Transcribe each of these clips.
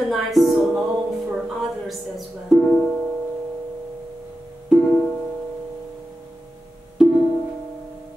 the so long for others as well.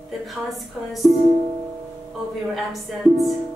The consequence of your absence,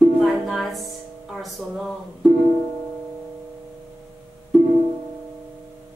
my nights are so long.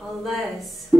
Unless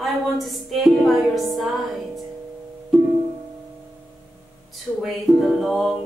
I want to stay by your side to wait the long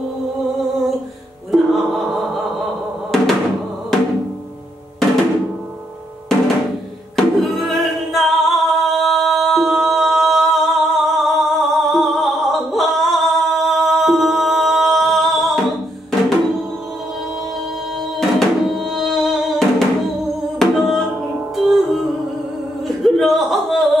oh. oh, oh, oh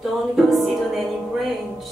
Don't go sit on any branch.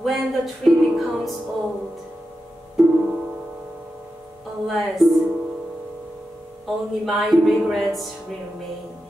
When the tree becomes old, alas, only my regrets remain.